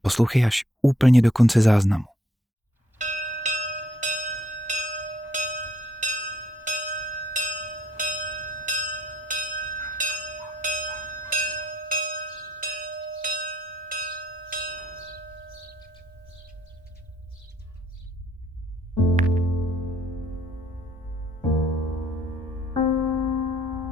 Poslouchej až úplně do konce záznamu.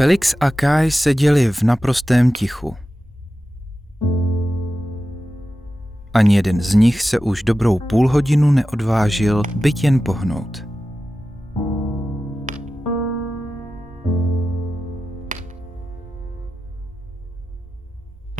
Felix a Kai seděli v naprostém tichu. Ani jeden z nich se už dobrou půl hodinu neodvážil byt jen pohnout.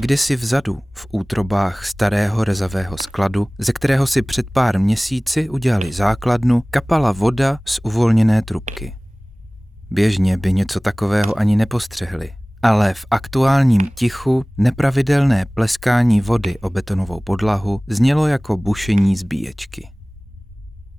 Kdysi vzadu, v útrobách starého rezavého skladu, ze kterého si před pár měsíci udělali základnu, kapala voda z uvolněné trubky. Běžně by něco takového ani nepostřehli, ale v aktuálním tichu nepravidelné pleskání vody o betonovou podlahu znělo jako bušení zbíječky.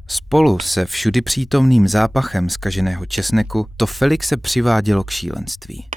Spolu se všudy přítomným zápachem skaženého česneku to Felixe přivádělo k šílenství.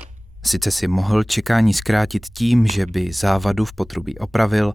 Sice si mohl čekání zkrátit tím, že by závadu v potrubí opravil,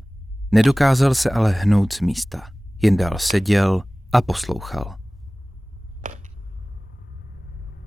nedokázal se ale hnout z místa. Jen dál seděl a poslouchal.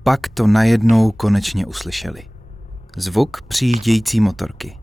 Pak to najednou konečně uslyšeli. Zvuk přijíždějící motorky.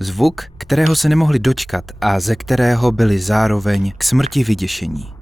Zvuk, kterého se nemohli dočkat a ze kterého byli zároveň k smrti vyděšení.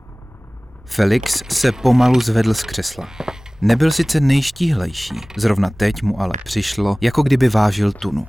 Felix se pomalu zvedl z křesla. Nebyl sice nejštíhlejší, zrovna teď mu ale přišlo, jako kdyby vážil tunu.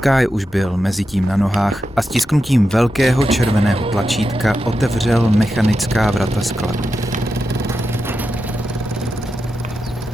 Kai už byl mezi tím na nohách a stisknutím velkého červeného tlačítka otevřel mechanická vrata skladu.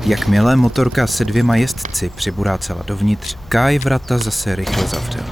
Jakmile motorka se dvěma jezdci přiburácela dovnitř, Kai vrata zase rychle zavřel.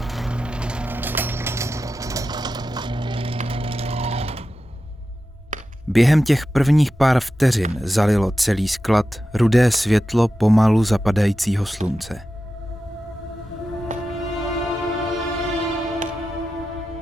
Během těch prvních pár vteřin zalilo celý sklad rudé světlo pomalu zapadajícího slunce.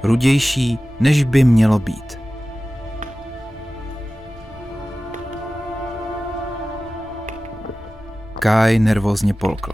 Rudější, než by mělo být. Kai nervózně polkl.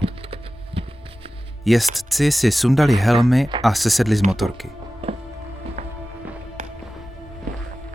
Jezdci si sundali helmy a sesedli z motorky.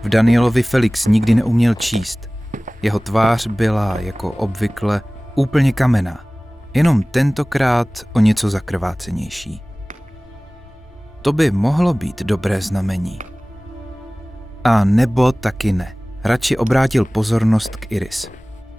V Danielovi Felix nikdy neuměl číst. Jeho tvář byla, jako obvykle, úplně kamená, jenom tentokrát o něco zakrvácenější. To by mohlo být dobré znamení. A nebo taky ne. Radši obrátil pozornost k Iris.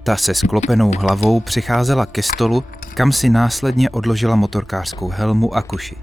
Ta se sklopenou hlavou přicházela ke stolu, kam si následně odložila motorkářskou helmu a kuši.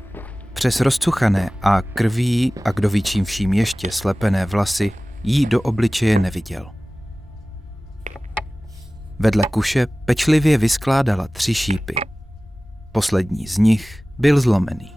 Přes rozcuchané a krví a kdo ví čím vším ještě slepené vlasy jí do obličeje neviděl. Vedle kuše pečlivě vyskládala tři šípy. Poslední z nich byl zlomený.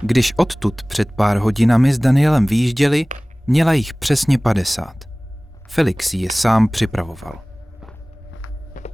Když odtud před pár hodinami s Danielem výjížděli, měla jich přesně 50. Felix je sám připravoval.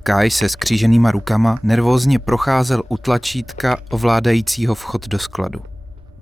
Kai se skříženýma rukama nervózně procházel u tlačítka ovládajícího vchod do skladu.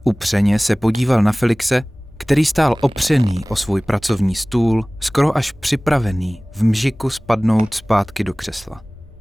Upřeně se podíval na Felixe, který stál opřený o svůj pracovní stůl, skoro až připravený v mžiku spadnout zpátky do křesla,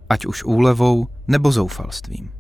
ať už úlevou nebo zoufalstvím.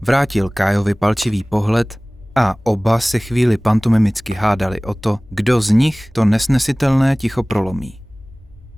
Vrátil Kájovi palčivý pohled a oba se chvíli pantomimicky hádali o to, kdo z nich to nesnesitelné ticho prolomí.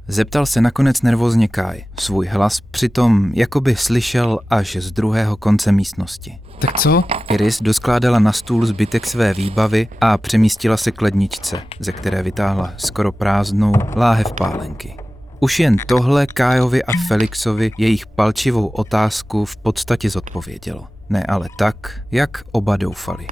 Zeptal se nakonec nervózně Kai. Svůj hlas přitom jakoby slyšel až z druhého konce místnosti. Tak co? Iris doskládala na stůl zbytek své výbavy a přemístila se k ledničce, ze které vytáhla skoro prázdnou láhev pálenky. Už jen tohle Kájovi a Felixovi jejich palčivou otázku v podstatě zodpovědělo. Ne ale tak, jak oba doufali.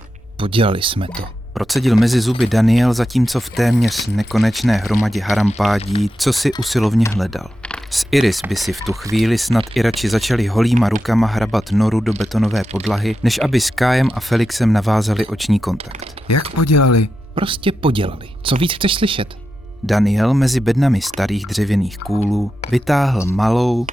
Podělali jsme to. Procedil mezi zuby Daniel, zatímco v téměř nekonečné hromadě harampádí, co si usilovně hledal. S Iris by si v tu chvíli snad i radši začali holýma rukama hrabat noru do betonové podlahy, než aby s Kájem a Felixem navázali oční kontakt. Jak podělali? Prostě podělali. Co víc chceš slyšet? Daniel mezi bednami starých dřevěných kůlů vytáhl malou,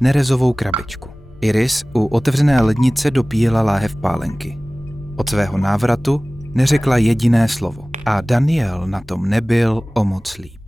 nerezovou krabičku. Iris u otevřené lednice dopíjela láhev pálenky. Od svého návratu neřekla jediné slovo a Daniel na tom nebyl o moc líp.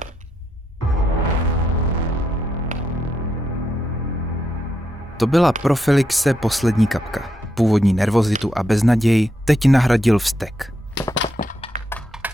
To byla pro Felixe poslední kapka. Původní nervozitu a beznaděj teď nahradil vztek.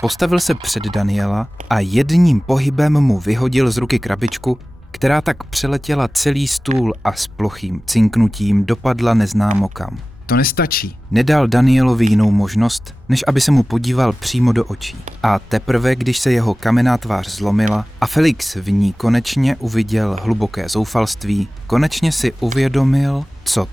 Postavil se před Daniela a jedním pohybem mu vyhodil z ruky krabičku, která tak přeletěla celý stůl a s plochým cinknutím dopadla neznámo kam. To nestačí. Nedal Danielovi jinou možnost, než aby se mu podíval přímo do očí. A teprve, když se jeho kamenná tvář zlomila a Felix v ní konečně uviděl hluboké zoufalství, konečně si uvědomil, co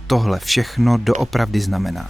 tohle všechno doopravdy znamená.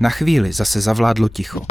Na chvíli zase zavládlo ticho,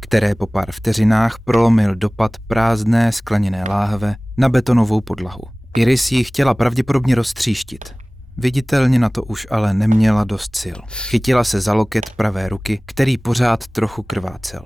které po pár vteřinách prolomil dopad prázdné skleněné láhve na betonovou podlahu. Iris ji chtěla pravděpodobně roztříštit, Viditelně na to už ale neměla dost sil. Chytila se za loket pravé ruky, který pořád trochu krvácel.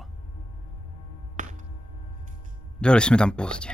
Dojeli jsme tam pozdě.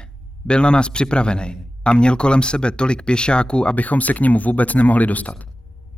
Byl na nás připravený a měl kolem sebe tolik pěšáků, abychom se k němu vůbec nemohli dostat.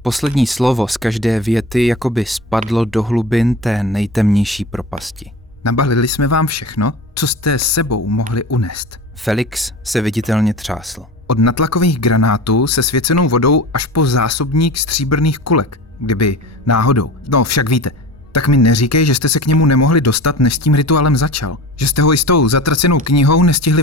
Poslední slovo z každé věty jakoby spadlo do hlubin té nejtemnější propasti. Nabalili jsme vám všechno, co jste s sebou mohli unést. Felix se viditelně třásl. Od natlakových granátů se svěcenou vodou až po zásobník stříbrných kulek, kdyby náhodou. No však víte, tak mi neříkej, že jste se k němu nemohli dostat, než s tím rituálem začal. Že jste ho i s tou zatracenou knihou nestihli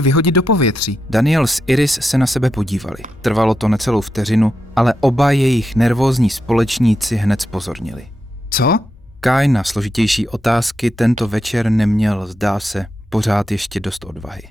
vyhodit do povětří. Daniel s Iris se na sebe podívali. Trvalo to necelou vteřinu, ale oba jejich nervózní společníci hned spozornili. Co? Kai na složitější otázky tento večer neměl, zdá se, pořád ještě dost odvahy.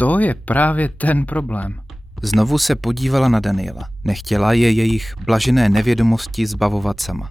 To je právě ten problém. Znovu se podívala na Daniela. Nechtěla je jejich blažené nevědomosti zbavovat sama.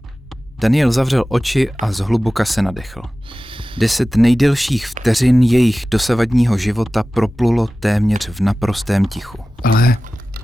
Daniel zavřel oči a zhluboka se nadechl. Deset nejdelších vteřin jejich dosavadního života proplulo téměř v naprostém tichu. Ale,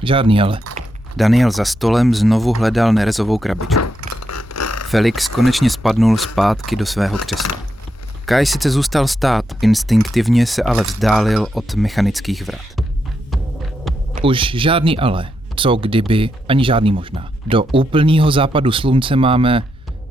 žádný ale. Daniel za stolem znovu hledal nerezovou krabičku. Felix konečně spadnul zpátky do svého křesla. Kai sice zůstal stát, instinktivně se ale vzdálil od mechanických vrat. Už žádný ale. Co kdyby, ani žádný možná. Do úplného západu slunce máme,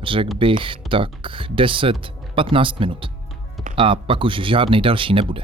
řekl bych, tak 10-15 minut. A pak už žádný další nebude.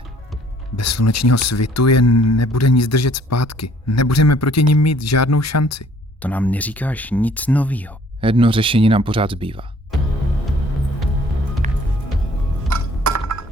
Bez slunečního svitu je nebude nic držet zpátky. Nebudeme proti ním mít žádnou šanci. To nám neříkáš nic novýho. Jedno řešení nám pořád zbývá.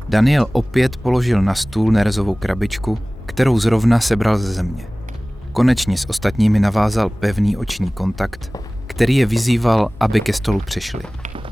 Daniel opět položil na stůl nerezovou krabičku, kterou zrovna sebral ze země. Konečně s ostatními navázal pevný oční kontakt, který je vyzýval, aby ke stolu přišli.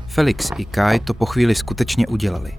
Felix i Kai to po chvíli skutečně udělali.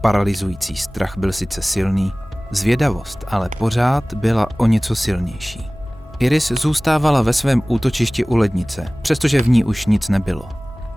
Paralyzující strach byl sice silný, zvědavost ale pořád byla o něco silnější. Iris zůstávala ve svém útočišti u lednice, přestože v ní už nic nebylo.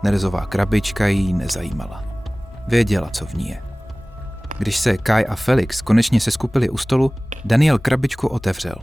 Nerezová krabička jí nezajímala. Věděla, co v ní je. Když se Kai a Felix konečně seskupili u stolu, Daniel krabičku otevřel.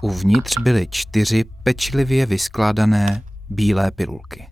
Uvnitř byly čtyři pečlivě vyskládané bílé pilulky.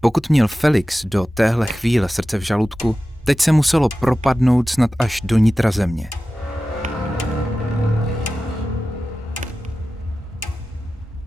Pokud měl Felix do téhle chvíle srdce v žaludku, teď se muselo propadnout snad až do nitra země.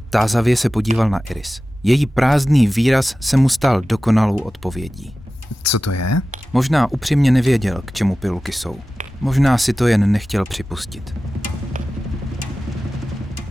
Tázavě se podíval na Iris. Její prázdný výraz se mu stal dokonalou odpovědí. Co to je? Možná upřímně nevěděl, k čemu pilulky jsou. Možná si to jen nechtěl připustit.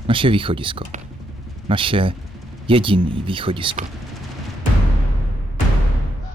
Naše východisko. Naše jediný východisko.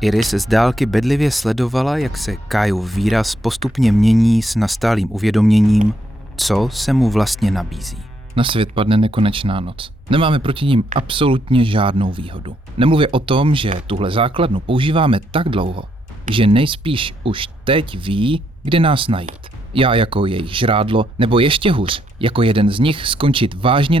Iris z dálky bedlivě sledovala, jak se Kajův výraz postupně mění s nastálým uvědoměním, co se mu vlastně nabízí. Na svět padne nekonečná noc. Nemáme proti ním absolutně žádnou výhodu. Nemluvě o tom, že tuhle základnu používáme tak dlouho, že nejspíš už teď ví, kde nás najít. Já jako jejich žrádlo, nebo ještě hůř, jako jeden z nich skončit vážně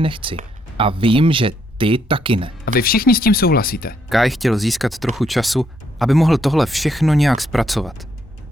nechci. A vím, že ty taky ne. A vy všichni s tím souhlasíte. Kai chtěl získat trochu času, aby mohl tohle všechno nějak zpracovat.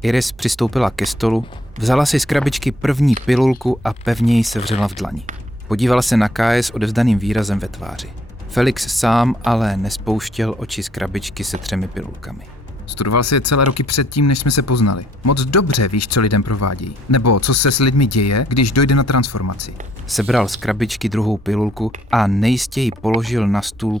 Iris přistoupila ke stolu, vzala si z krabičky první pilulku a pevně ji sevřela v dlani. Podívala se na Kai s odevzdaným výrazem ve tváři. Felix sám ale nespouštěl oči z krabičky se třemi pilulkami. Studoval si je celé roky předtím, než jsme se poznali. Moc dobře víš, co lidem provádějí. Nebo co se s lidmi děje, když dojde na transformaci. Sebral z krabičky druhou pilulku a nejistěji položil na stůl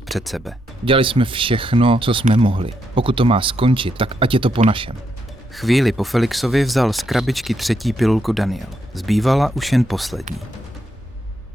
před sebe. Dělali jsme všechno, co jsme mohli. Pokud to má skončit, tak ať je to po našem. Chvíli po Felixovi vzal z krabičky třetí pilulku Daniel. Zbývala už jen poslední.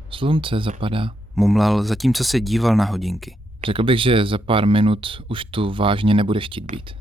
Slunce zapadá. Mumlal, zatímco se díval na hodinky. Řekl bych, že za pár minut už tu vážně nebude chtít být.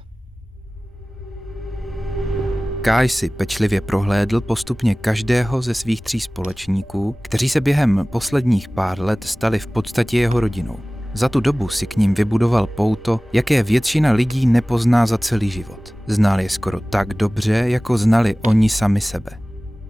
Kai si pečlivě prohlédl postupně každého ze svých tří společníků, kteří se během posledních pár let stali v podstatě jeho rodinou. Za tu dobu si k ním vybudoval pouto, jaké většina lidí nepozná za celý život. Znal je skoro tak dobře, jako znali oni sami sebe.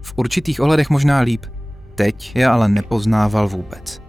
V určitých ohledech možná líp, teď je ale nepoznával vůbec.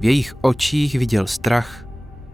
V jejich očích viděl strach,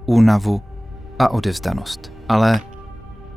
únavu a odevzdanost. Ale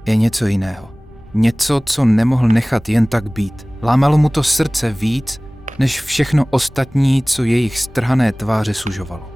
je něco jiného. Něco, co nemohl nechat jen tak být. Lámalo mu to srdce víc, než všechno ostatní, co jejich strhané tváře sužovalo.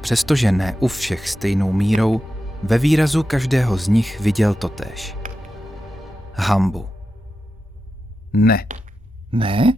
Přestože ne u všech stejnou mírou, ve výrazu každého z nich viděl totéž. Hambu. Ne. Ne?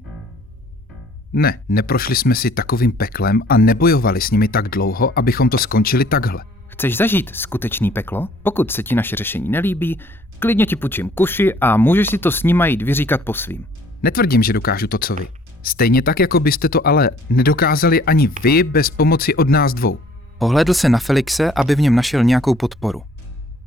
Ne, neprošli jsme si takovým peklem a nebojovali s nimi tak dlouho, abychom to skončili takhle. Chceš zažít skutečný peklo? Pokud se ti naše řešení nelíbí, klidně ti půjčím kuši a můžeš si to s nima jít vyříkat po svým. Netvrdím, že dokážu to, co vy. Stejně tak, jako byste to ale nedokázali ani vy bez pomoci od nás dvou. Ohledl se na Felixe, aby v něm našel nějakou podporu.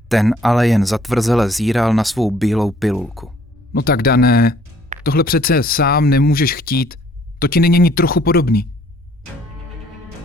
Ten ale jen zatvrzele zíral na svou bílou pilulku. No tak dané, tohle přece sám nemůžeš chtít. To ti není ani trochu podobný.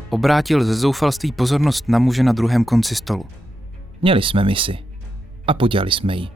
Obrátil ze zoufalství pozornost na muže na druhém konci stolu. Měli jsme misi. A podělali jsme ji.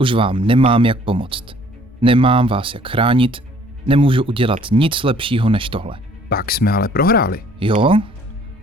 Už vám nemám jak pomoct. Nemám vás jak chránit. Nemůžu udělat nic lepšího než tohle. Pak jsme ale prohráli. Jo?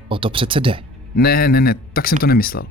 O to přece jde. Ne, ne, ne, tak jsem to nemyslel.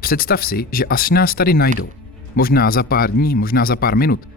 Představ si, že až nás tady najdou, možná za pár dní, možná za pár minut,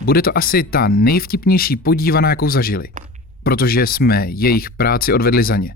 bude to asi ta nejvtipnější podívaná, jakou zažili. Protože jsme jejich práci odvedli za ně.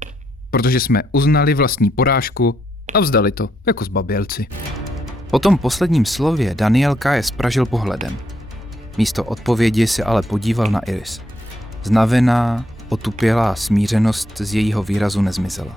Protože jsme uznali vlastní porážku a vzdali to, jako zbabělci. Po tom posledním slově Daniel K. spražil pohledem. Místo odpovědi se ale podíval na Iris. Znavená, otupělá smířenost z jejího výrazu nezmizela.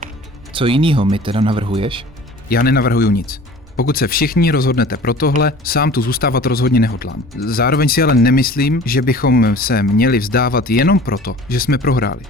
Co jinýho mi teda navrhuješ? Já nenavrhuju nic. Pokud se všichni rozhodnete pro tohle, sám tu zůstávat rozhodně nehodlám. Zároveň si ale nemyslím, že bychom se měli vzdávat jenom proto, že jsme prohráli.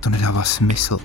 To nedává smysl.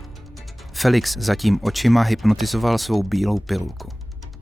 Felix zatím očima hypnotizoval svou bílou pilulku.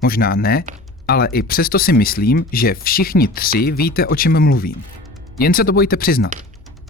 Možná ne, ale i přesto si myslím, že všichni tři víte, o čem mluvím. Jen se to bojíte přiznat.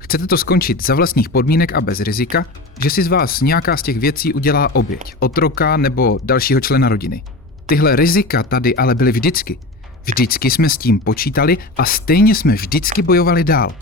Chcete to skončit za vlastních podmínek a bez rizika, že si z vás nějaká z těch věcí udělá oběť, otroka nebo dalšího člena rodiny. Tyhle rizika tady ale byly vždycky. Vždycky jsme s tím počítali a stejně jsme vždycky bojovali dál.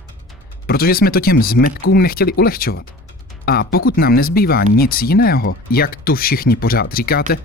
Protože jsme to těm zmetkům nechtěli ulehčovat. A pokud nám nezbývá nic jiného, jak tu všichni pořád říkáte,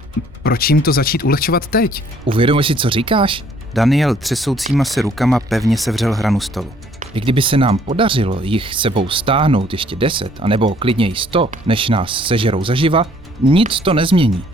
proč jim to začít ulehčovat teď? Uvědomuješ si, co říkáš? Daniel třesoucíma se rukama pevně sevřel hranu stolu. I kdyby se nám podařilo jich sebou stáhnout ještě deset, anebo klidně i sto, než nás sežerou zaživa, nic to nezmění.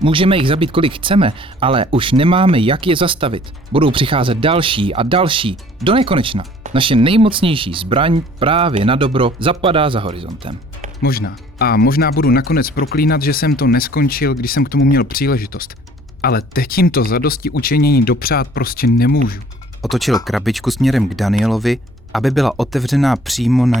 Můžeme jich zabít kolik chceme, ale už nemáme jak je zastavit. Budou přicházet další a další, do nekonečna. Naše nejmocnější zbraň právě na dobro zapadá za horizontem. Možná. A možná budu nakonec proklínat, že jsem to neskončil, když jsem k tomu měl příležitost. Ale teď jim to zadosti učenění dopřát prostě nemůžu. Otočil krabičku směrem k Danielovi, aby byla otevřená přímo na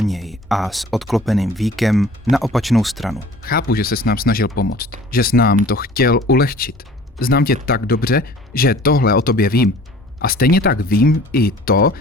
něj a s odklopeným víkem na opačnou stranu. Chápu, že se s nám snažil pomoct, že s nám to chtěl ulehčit. Znám tě tak dobře, že tohle o tobě vím. A stejně tak vím i to,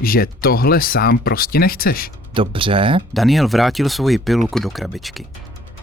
že tohle sám prostě nechceš. Dobře, Daniel vrátil svoji pilulku do krabičky.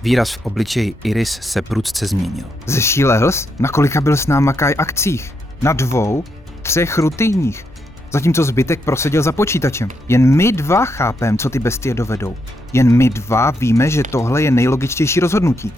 Výraz v obličeji Iris se prudce změnil. Zešílel jsi? Na kolika byl s náma Kai akcích? Na dvou? Třech rutinních? Zatímco zbytek proseděl za počítačem. Jen my dva chápem, co ty bestie dovedou. Jen my dva víme, že tohle je nejlogičtější rozhodnutí.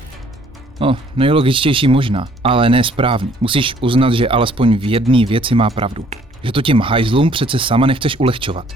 No, nejlogičtější možná, ale ne správný. Musíš uznat, že alespoň v jedné věci má pravdu. Že to těm hajzlům přece sama nechceš ulehčovat.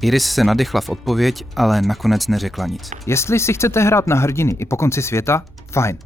Iris se nadechla v odpověď, ale nakonec neřekla nic. Jestli si chcete hrát na hrdiny i po konci světa, fajn.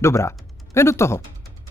Dobrá, jen do toho.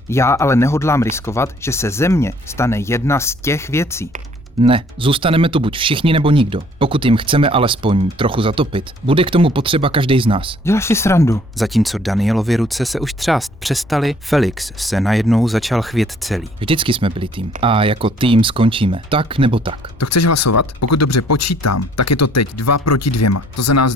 Já ale nehodlám riskovat, že se země stane jedna z těch věcí. Ne, zůstaneme tu buď všichni nebo nikdo. Pokud jim chceme alespoň trochu zatopit, bude k tomu potřeba každý z nás. Děláš si srandu. Zatímco Danielovi ruce se už třást přestaly, Felix se najednou začal chvět celý. Vždycky jsme byli tým. A jako tým skončíme. Tak nebo tak. To chceš hlasovat? Pokud dobře počítám, tak je to teď dva proti dvěma. To za nás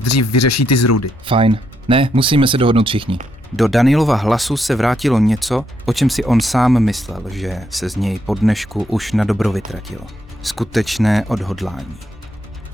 dřív vyřeší ty zrudy. Fajn. Ne, musíme se dohodnout všichni. Do Danielova hlasu se vrátilo něco, o čem si on sám myslel, že se z něj po dnešku už na dobro vytratilo. Skutečné odhodlání.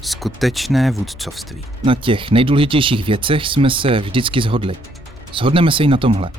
Skutečné vůdcovství. Na těch nejdůležitějších věcech jsme se vždycky shodli. Shodneme se i na tomhle.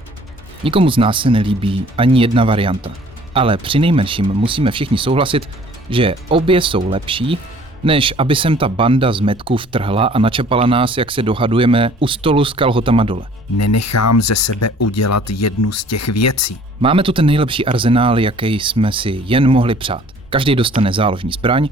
Nikomu z nás se nelíbí ani jedna varianta. Ale při nejmenším musíme všichni souhlasit, že obě jsou lepší, než aby sem ta banda z metků vtrhla a načapala nás, jak se dohadujeme u stolu s kalhotama dole. Nenechám ze sebe udělat jednu z těch věcí. Máme tu ten nejlepší arzenál, jaký jsme si jen mohli přát. Každý dostane záložní zbraň,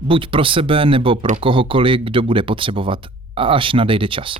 buď pro sebe nebo pro kohokoliv, kdo bude potřebovat, a až nadejde čas.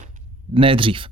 Ne dřív.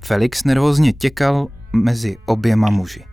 Felix nervózně těkal mezi oběma muži.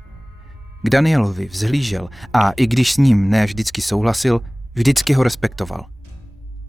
K Danielovi vzhlížel a i když s ním ne vždycky souhlasil, vždycky ho respektoval.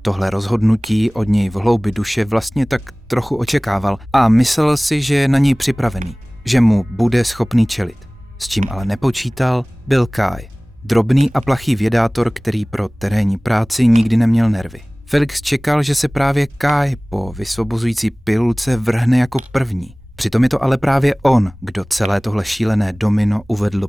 Tohle rozhodnutí od něj v hloubi duše vlastně tak trochu očekával a myslel si, že je na něj připravený, že mu bude schopný čelit. S čím ale nepočítal, byl Kai. Drobný a plachý vědátor, který pro terénní práci nikdy neměl nervy. Felix čekal, že se právě Kai po vysvobozující pilulce vrhne jako první. Přitom je to ale právě on, kdo celé tohle šílené domino uvedl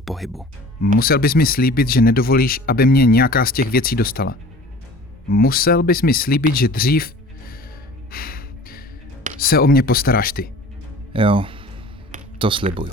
pohybu. Musel bys mi slíbit, že nedovolíš, aby mě nějaká z těch věcí dostala. Musel bys mi slíbit, že dřív se o mě postaráš ty. Jo, to slibuju.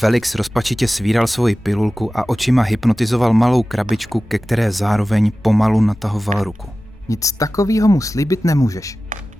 Felix rozpačitě svíral svoji pilulku a očima hypnotizoval malou krabičku, ke které zároveň pomalu natahoval ruku. Nic takového mu slíbit nemůžeš.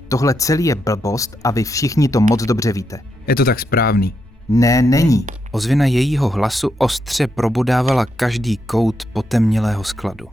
Tohle celý je blbost a vy všichni to moc dobře víte. Je to tak správný. Ne, není. Ozvěna jejího hlasu ostře probodávala každý kout potemnělého skladu.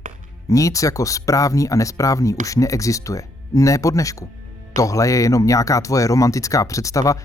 Nic jako správný a nesprávný už neexistuje. Ne po dnešku. Tohle je jenom nějaká tvoje romantická představa,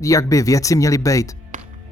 jak by věci měly být.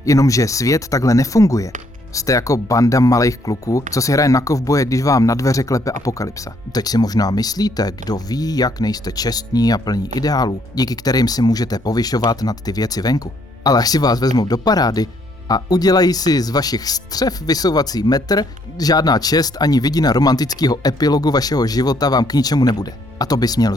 Jenomže svět takhle nefunguje. Jste jako banda malých kluků, co si hraje na kovboje, když vám na dveře klepe apokalypsa. Teď si možná myslíte, kdo ví, jak nejste čestní a plní ideálů, díky kterým si můžete povyšovat nad ty věci venku. Ale až si vás vezmou do parády a udělají si z vašich střev vysouvací metr, žádná čest ani vidina romantického epilogu vašeho života vám k ničemu nebude. A to bys měl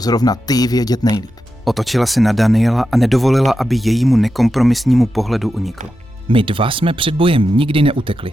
zrovna ty vědět nejlíp. Otočila se na Daniela a nedovolila, aby jejímu nekompromisnímu pohledu unikl. My dva jsme před bojem nikdy neutekli.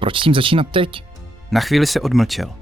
Proč s tím začínat teď? Na chvíli se odmlčel.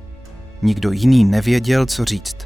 Nikdo jiný nevěděl, co říct.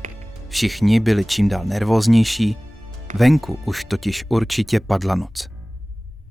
Všichni byli čím dál nervóznější, venku už totiž určitě padla noc.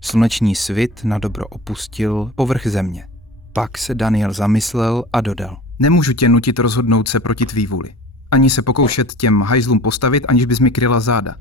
Sluneční svit na dobro opustil povrch země. Pak se Daniel zamyslel a dodal. Nemůžu tě nutit rozhodnout se proti tvý vůli. Ani se pokoušet těm hajzlům postavit, aniž bys mi kryla záda.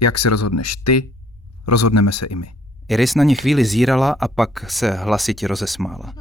Jak se rozhodneš ty, rozhodneme se i my. Iris na ně chvíli zírala a pak se hlasitě rozesmála.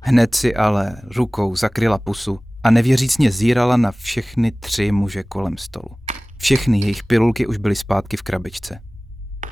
Hned si ale rukou zakryla pusu a nevěřícně zírala na všechny tři muže kolem stolu. Všechny jejich pilulky už byly zpátky v krabičce.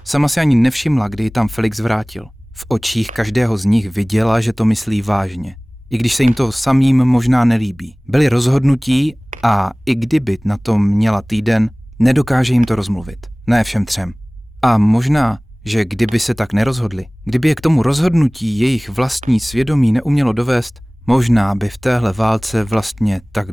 Sama si ani nevšimla, kdy ji tam Felix vrátil. V očích každého z nich viděla, že to myslí vážně. I když se jim to samým možná nelíbí. Byli rozhodnutí a i kdyby na tom měla týden, nedokáže jim to rozmluvit. Ne všem třem. A možná, že kdyby se tak nerozhodli, kdyby je k tomu rozhodnutí jejich vlastní svědomí neumělo dovést, možná by v téhle válce vlastně tak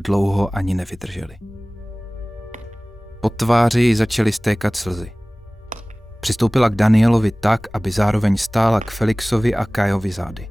dlouho ani nevydrželi. Po tváři začaly stékat slzy. Přistoupila k Danielovi tak, aby zároveň stála k Felixovi a Kajovi zády.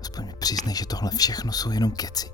Aspoň mi přiznej, že tohle všechno jsou jenom keci.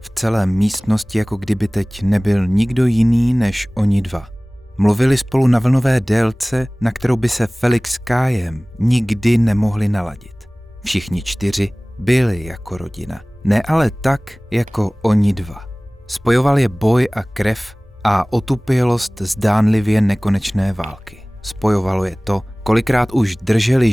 V celé místnosti, jako kdyby teď nebyl nikdo jiný než oni dva. Mluvili spolu na vlnové délce, na kterou by se Felix s Kájem nikdy nemohli naladit. Všichni čtyři byli jako rodina. Ne ale tak, jako oni dva. Spojoval je boj a krev a otupělost zdánlivě nekonečné války. Spojovalo je to, kolikrát už drželi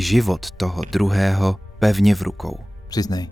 život toho druhého pevně v rukou. Přiznej,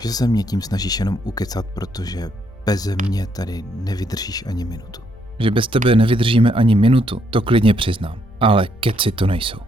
že se mě tím snažíš jenom ukecat, protože bez mě tady nevydržíš ani minutu. Že bez tebe nevydržíme ani minutu, to klidně přiznám. Ale keci to nejsou.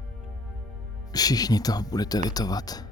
Všichni toho budete litovat.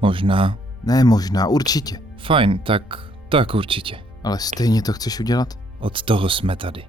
Možná, Ne možná, určitě. Fajn, tak, tak určitě. Ale stejně to chceš udělat? Od toho jsme tady.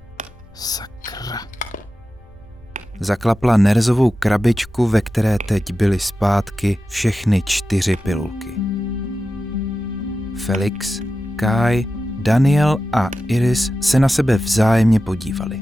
Sakra. Zaklapla nerzovou krabičku, ve které teď byly zpátky všechny čtyři pilulky. Felix, Kai, Daniel a Iris se na sebe vzájemně podívali.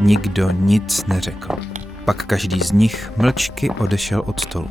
Nikdo nic neřekl. Pak každý z nich mlčky odešel od stolu.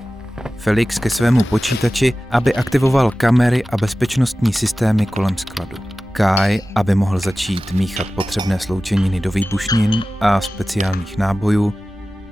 Felix ke svému počítači, aby aktivoval kamery a bezpečnostní systémy kolem skladu. Kai, aby mohl začít míchat potřebné sloučeniny do výbušnin a speciálních nábojů.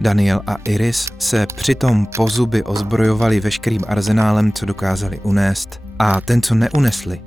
Daniel a Iris se přitom po zuby ozbrojovali veškerým arzenálem, co dokázali unést, a ten, co neunesli,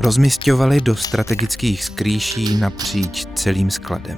rozmistovali do strategických skrýší napříč celým skladem.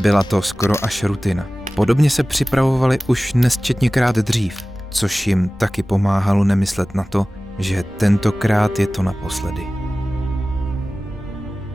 Byla to skoro až rutina. Podobně se připravovali už nesčetněkrát dřív, což jim taky pomáhalo nemyslet na to, že tentokrát je to naposledy.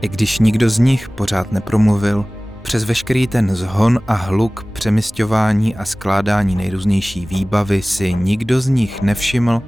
I když nikdo z nich pořád nepromluvil, přes veškerý ten zhon a hluk přemysťování a skládání nejrůznější výbavy si nikdo z nich nevšiml,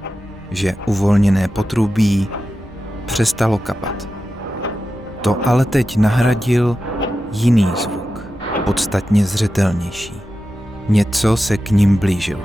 že uvolněné potrubí přestalo kapat. To ale teď nahradil jiný zvuk, podstatně zřetelnější. Něco se k ním blížilo.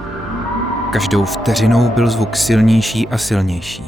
Každou vteřinou byl zvuk silnější a silnější.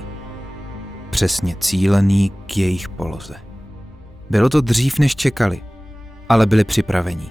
Přesně cílený k jejich poloze. Bylo to dřív, než čekali, ale byli připraveni.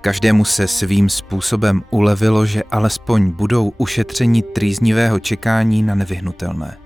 Každému se svým způsobem ulevilo, že alespoň budou ušetřeni trýznivého čekání na nevyhnutelné.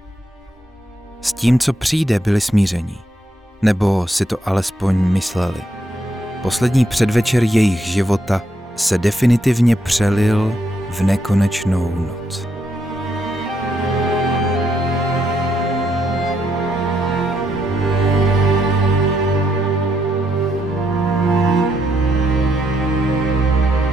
S tím, co přijde, byli smíření. Nebo si to alespoň mysleli. Poslední předvečer jejich života se definitivně přelil v nekonečnou noc.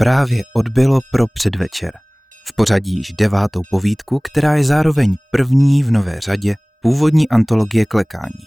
Právě odbylo pro předvečer. V pořadí již devátou povídku, která je zároveň první v nové řadě původní antologie klekání.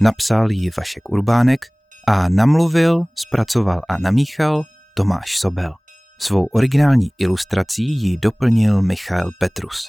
Napsal ji Vašek Urbánek a namluvil, zpracoval a namíchal Tomáš Sobel. Svou originální ilustrací ji doplnil Michal Petrus.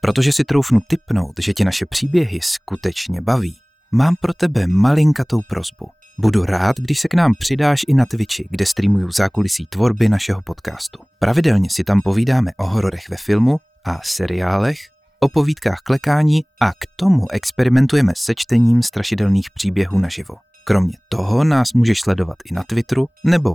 Protože si troufnu typnout, že tě naše příběhy skutečně baví, mám pro tebe malinkatou prozbu – Budu rád, když se k nám přidáš i na Twitchi, kde streamuju zákulisí tvorby našeho podcastu. Pravidelně si tam povídáme o hororech ve filmu a seriálech, o povídkách klekání a k tomu experimentujeme se čtením strašidelných příběhů naživo. Kromě toho nás můžeš sledovat i na Twitteru nebo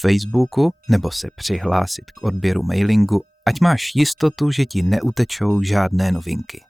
Facebooku, nebo se přihlásit k odběru mailingu, ať máš jistotu, že ti neutečou žádné novinky.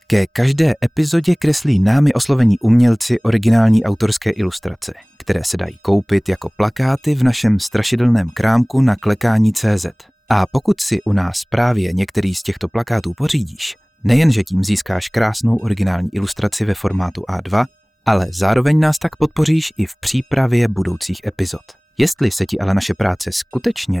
Ke každé epizodě kreslí námi oslovení umělci originální autorské ilustrace, které se dají koupit jako plakáty v našem strašidelném krámku na klekání.cz. A pokud si u nás právě některý z těchto plakátů pořídíš, nejenže tím získáš krásnou originální ilustraci ve formátu A2, ale zároveň nás tak podpoříš i v přípravě budoucích epizod. Jestli se ti ale naše práce skutečně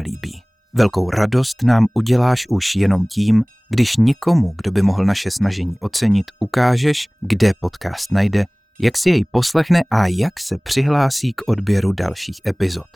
líbí, Velkou radost nám uděláš už jenom tím, když nikomu, kdo by mohl naše snažení ocenit, ukážeš, kde podcast najde, jak si jej poslechne a jak se přihlásí k odběru dalších epizod.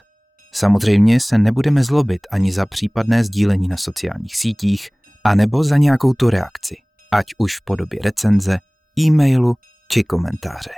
Samozřejmě se nebudeme zlobit ani za případné sdílení na sociálních sítích, anebo za nějakou tu reakci, ať už v podobě recenze, e-mailu či komentáře.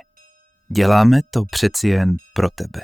Děláme to přeci jen pro tebe.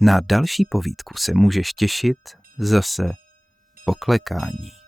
Na další povídku se můžeš těšit zase poklekání.